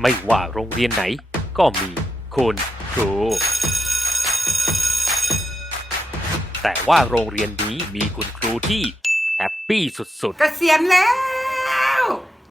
ไม่ว่าโรงเรียนไหนก็มีคุณครู แต่ว่าโรงเรียนนี้มีคุณครูที่แฮปปี้สุด เกษียณแล้ว ๆ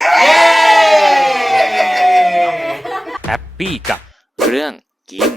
แฮปปี้กับเรื่องกิน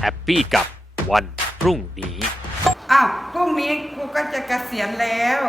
แฮปปี้กับวันพรุ่งนี้ อ้าวพรุ่งนี้ครูก็จะเกษียณแล้ว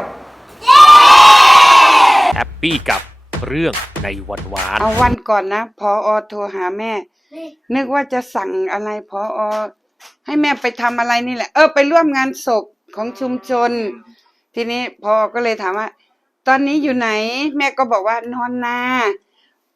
แฮปปี้กับเรื่องในวันวาน เอาวันก่อนนะพออโทรหาแม่ นึกว่าจะสั่งอะไรพออให้แม่ไปทำอะไรนี่แหละ เออไปร่วมงานศพของชุมชน ทีนี้พอก็เลยถามว่า ตอนนี้อยู่ไหน แม่ก็บอกว่านอนนา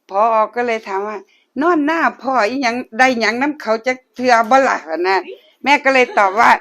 พออก็เลยถามว่า นอนหน้าพ่ออีหยังได้หยังน้ำเขาจะเถื่อบ่ล่ะนะแม่ก็เลยตอบว่า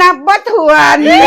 นับบ่ถ้วนบั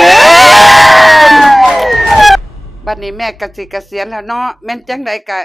ดนี้แม่กสิเกษียณแล้วเนาะแม่นจังใดกะ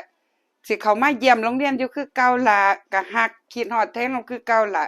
สิเขามาเยี่ยมโรงเรียนอยู่คือเก่าละกะฮักคิดฮอดแท้งเราคือเก่าละ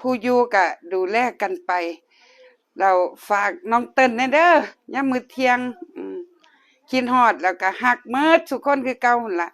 ผู้อยู่กะดูแลกันไป เราฝากน้องเติ้นแน่เด้อยามมือเที่ยงคิดฮอดแล้วก็ฮักเมิดทุกคนคือเก่าหั่นล่ะ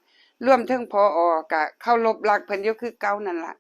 รวมถึงพออกะเคารพรักเพิ่นอยู่คือเก่านั่นล่ะ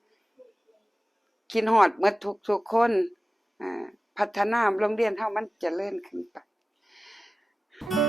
คิดฮอดเมิดทุกทุกคนอ่าพัฒนาโรงเรียนเฮามันเจริญขึ้นไปคว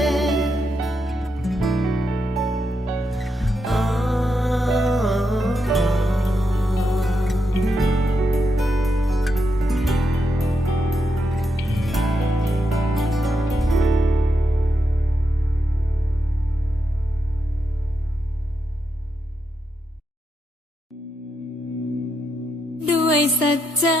ด้วยสัจจะ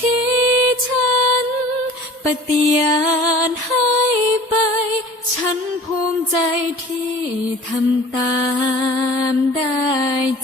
ที่ฉัน ปฏิญาณให้ไป ฉันภูมิใจที่ทำตามได้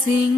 จริง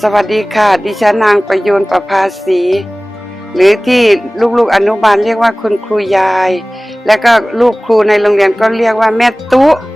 สวัสดีค่ะ ดิฉันนางประยูนประภาสี หรือที่ลูกๆอนุบาลเรียกว่าคุณครูยาย และก็ลูกครูในโรงเรียนก็เรียกว่าแม่ตุอ่า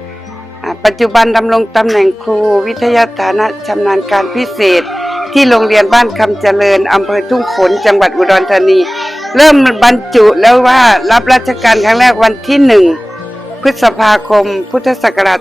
ปัจจุบันดำรงตำแหน่งครูวิทยาฐานะชำนาญการพิเศษ ที่โรงเรียนบ้านคำเจริญอำเภอทุ่งฝนจังหวัดอุดรธานี เริ่มบรรจุแล้วว่ารับราชการครั้งแรกวันที่หนึ่งพฤษภาคม พุทธศักราช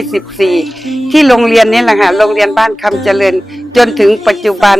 2524 ที่โรงเรียนนี้แหละค่ะโรงเรียนบ้านคำเจริญ จนถึงปัจจุบัน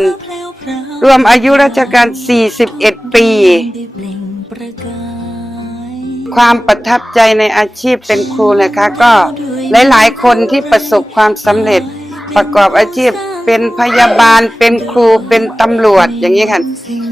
รวมอายุราชการ 41 ปี ความประทับใจในอาชีพเป็นครูนะคะ ก็หลายๆ คนที่ประสบความสำเร็จประกอบอาชีพเป็นพยาบาลเป็นครูเป็นตำรวจอย่างนี้ค่ะ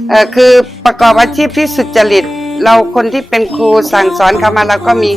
เออคือประกอบอาชีพที่สุจริต เราคนที่เป็นครูสั่งสอนเขามาเราก็มี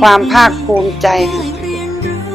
ความภาคภูมิใจ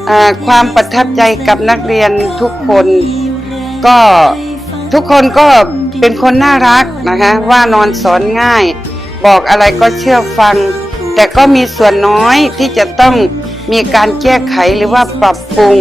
เออความประทับใจกับนักเรียนทุกคนก็ทุกคนก็เป็นคนน่ารักนะคะว่านอนสอนง่าย บอกอะไรก็เชื่อฟัง แต่ก็มีส่วนน้อยที่จะต้องมีการแก้ไขหรือว่าปรับปรุง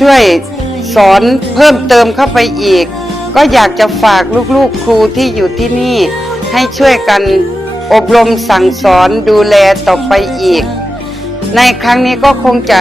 ช่วยสอนเพิ่มเติมเข้าไปอีก ก็อยากจะฝากลูกๆครูที่อยู่ที่นี่ ให้ช่วยกันอบรมสั่งสอนดูแลต่อไปอีก ในครั้งนี้ก็คงจะ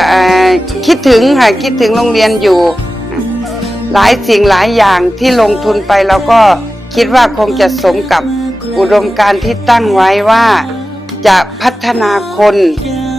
คิดถึงค่ะคิดถึงโรงเรียนอยู่ หลายสิ่งหลายอย่างที่ลงทุนไปเราก็คิดว่าคงจะสมกับอุดมการที่ตั้งไว้ว่า จะพัฒนาคน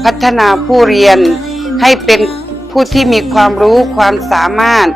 พัฒนาผู้เรียน ให้เป็นผู้ที่มีความรู้ความสามารถ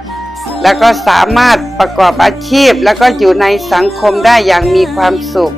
แล้วก็สามารถประกอบอาชีพ แล้วก็อยู่ในสังคมได้อย่างมีความสุข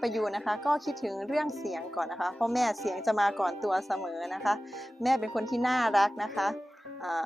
ประยูนนะคะ ก็คิดถึงเรื่องเสียงก่อนนะคะ เพราะแม่เสียงจะมาก่อนตัวเสมอนะคะ แม่เป็นคนที่น่ารักนะคะ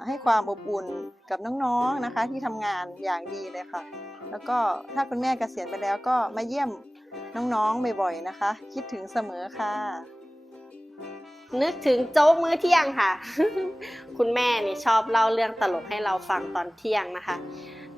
ให้ความอบอุ่นกับน้องๆนะคะ ที่ทำงานอย่างดีเลยค่ะ แล้วก็ถ้าคุณแม่เกษียณไปแล้วก็มาเยี่ยมน้องๆบ่อยๆนะคะ คิดถึงเสมอค่ะ นึกถึงโจ๊กมื้อเที่ยงค่ะ คุณแม่นี่ชอบเล่าเรื่องตลกให้เราฟังตอนเที่ยงนะคะ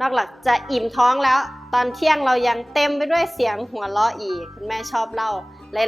นอกจากจะอิ่มท้องแล้ว ตอนเที่ยงเรายังเต็มไปด้วยเสียงหัวเราะอีก คุณแม่ชอบเล่า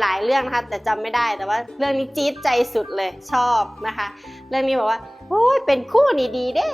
หลาย ๆ เรื่องนะคะ แต่จำไม่ได้แต่ว่าเรื่องนี้จี๊ดใจสุดเลยชอบนะคะ เรื่องนี้บอกว่าโอ้ยเป็นคู่นี่ดีเด้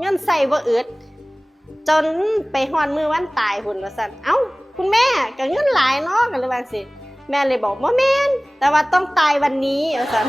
เงินใส่บ่อึดจนไปฮอนมือวันตายหุ่นว่าสันเอ้าคุณแม่ก็เงินหลายเนาะกันเลยบางสิแม่เลยบอกว่าแม่นแต่ว่าต้องตายวันนี้ว่าสัน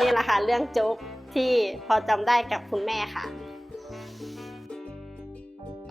นี่แหละค่ะเรื่องโจ๊กที่พอจำได้กับคุณแม่ค่ะ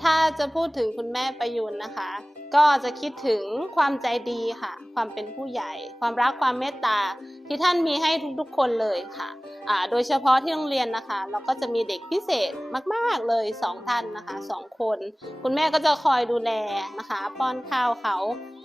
ถ้าจะพูดถึงคุณแม่ประยุนนะคะ ก็จะคิดถึงความใจดีค่ะ ความเป็นผู้ใหญ่ ความรักความเมตตาที่ท่านมีให้ทุกๆคนเลยค่ะอ่าโดยเฉพาะที่โรงเรียนนะคะ เราก็จะมีเด็กพิเศษมากๆเลยสองท่านนะคะสองคน คุณแม่ก็จะคอยดูแลนะคะ ป้อนข้าวเขา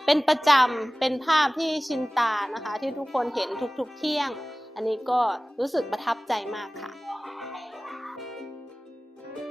เป็นประจำเป็นภาพที่ชินตานะคะ ที่ทุกคนเห็นทุกๆเที่ยง อันนี้ก็รู้สึกประทับใจมากค่ะ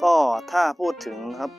ก็ถ้าพูดถึงครับ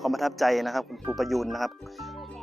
ความประทับใจนะครับคุณครูประยุนนะครับ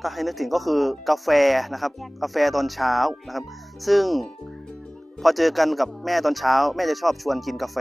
ถ้าให้นึกถึงก็คือกาแฟนะครับ กาแฟตอนเช้านะครับ ซึ่งพอเจอกันกับแม่ตอนเช้า แม่จะชอบชวนกินกาแฟ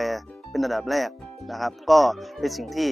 เป็นระดับแรกนะครับ ก็เป็นสิ่งที่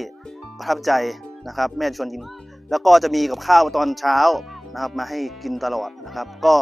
ประทับใจนะครับ แม่ชวนกิน แล้วก็จะมีกับข้าวตอนเช้านะครับ มาให้กินตลอดนะครับ ก็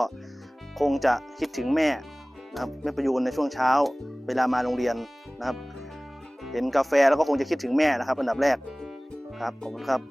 คงจะคิดถึงแม่นะครับแม่ประยูนในช่วงเช้า เวลามาโรงเรียนนะครับ เห็นกาแฟแล้วก็คงจะคิดถึงแม่นะครับ อันดับแรกครับขอบคุณครับ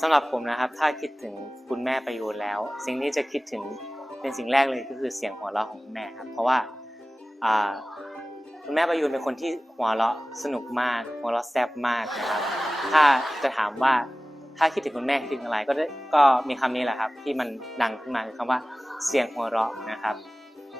สำหรับผมนะครับ ถ้าคิดถึงคุณแม่ประยูนแล้ว สิ่งที่จะคิดถึงเป็นสิ่งแรกเลยก็คือเสียงหัวเราะของคุณแม่ครับ เพราะว่าอ่าคุณแม่ประยูนเป็นคนที่หัวเราะสนุกมาก หัวเราะแซ่บมากนะครับ ถ้าจะถามว่าถ้าคิดถึงคุณแม่คิดถึงอะไรก็ได้ก็มีคำนี้แหละครับ ที่มันดังขึ้นมาคือคำว่าเสียงหัวเราะนะครับ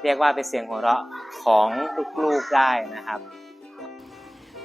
เรียกว่าเป็นเสียงหัวเราะของลูกๆได้นะครับ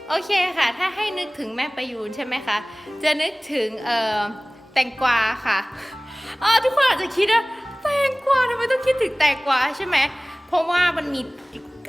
โอเคค่ะ ถ้าให้นึกถึงแม่ประยูนใช่ไหมคะ จะนึกถึงเอ่อแตงกวาค่ะอ่าทุกคนอาจจะคิดว่าแตงกวาทำไมต้องคิดถึงแตงกวาใช่ไหม เพราะว่ามันมี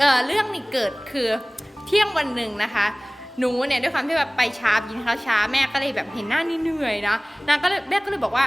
เอ่อเรื่องนี้เกิดคือเที่ยงวันหนึ่งนะคะ หนูเนี่ยด้วยความที่แบบไปช้ากินข้าวช้าแม่ก็เลยแบบเห็นหน้านี่เหนื่อยนะนางก็เลยแม่ก็เลยบอกว่า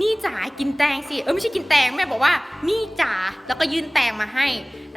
นี่จ๋ากินแตงสิเออไม่ใช่กินแตงแม่บอกว่านี่จ๋าแล้วก็ยื่นแตงมาให้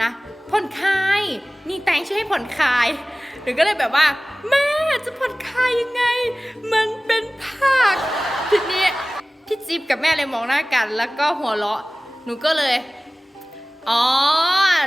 นะ ผ่อนคลาย นี่แตงช่วยให้ผ่อนคลายหนูก็เลยแบบว่า แม่จะผ่อนคลายยังไง มันเป็นผักทีนี้พี่จิ๊บกับแม่เลยมองหน้ากัน แล้วก็หัวเราะ หนูก็เลย อ๋อ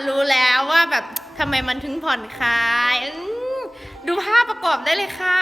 รู้แล้วว่าแบบทำไมมันถึงผ่อนคลาย ดูภาพประกอบได้เลยค่ะ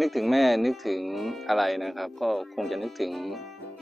นึกถึงแม่นึกถึงอะไรนะครับ ก็คงจะนึกถึง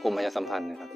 กรมประชาสัมพันธ์นะครับ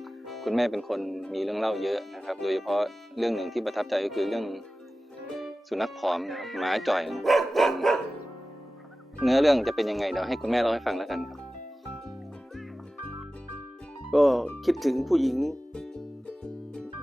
คุณแม่เป็นคนมีเรื่องเล่าเยอะนะครับ โดยเฉพาะเรื่องหนึ่งที่ประทับใจก็คือเรื่องสุนัขผอมนะครับหมาจ่อยเนื้อเรื่องจะเป็นยังไงเดี๋ยวให้คุณแม่เล่าให้ฟังแล้วกันครับ ก็คิดถึงผู้หญิง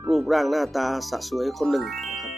รูปร่างหน้าตาสะสวยคนหนึ่งนะครับ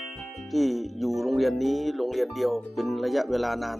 ที่อยู่โรงเรียนนี้โรงเรียนเดียวเป็นระยะเวลานาน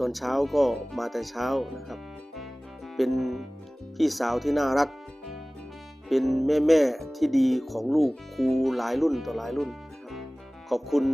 ตอนเช้าก็มาแต่เช้านะครับ เป็นพี่สาวที่น่ารัก เป็นแม่แม่ที่ดีของลูกครูหลายรุ่นต่อหลายรุ่นนะครับขอบคุณ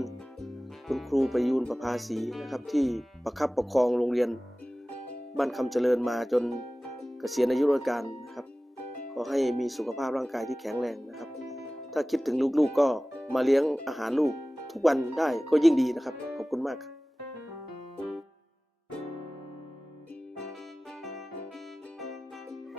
คุณครูประยูนประภาสีนะครับ ที่ประคับประคองโรงเรียน บ้านคำเจริญมาจนเกษียณอายุราชการนะครับขอให้มีสุขภาพร่างกายที่แข็งแรงนะครับ ถ้าคิดถึงลูกๆก็มาเลี้ยงอาหารลูกทุกวันได้ก็ยิ่งดีนะครับ ขอบคุณมากครับ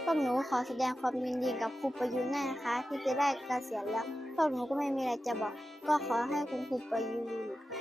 วกหนูขอแสดงความยินดีกับครูประยุนด้วยนะคะ ที่จะได้เกษียณแล้วพวกหนูก็ไม่มีอะไรจะบอก ก็ขอให้คุณครูประยุน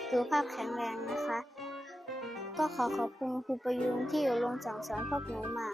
สุขภาพแข็งแรงนะคะ ก็ขอขอบคุณครูประยุนที่อยู่ลงสั่งสอนพวกหนูมา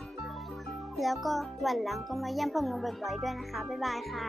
แล้วก็วันหลังก็มาเยี่ยมพวกหนูบ่อยๆด้วยนะคะ บ๊ายบายค่ะ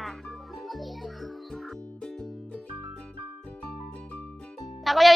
แล้วก็ยัง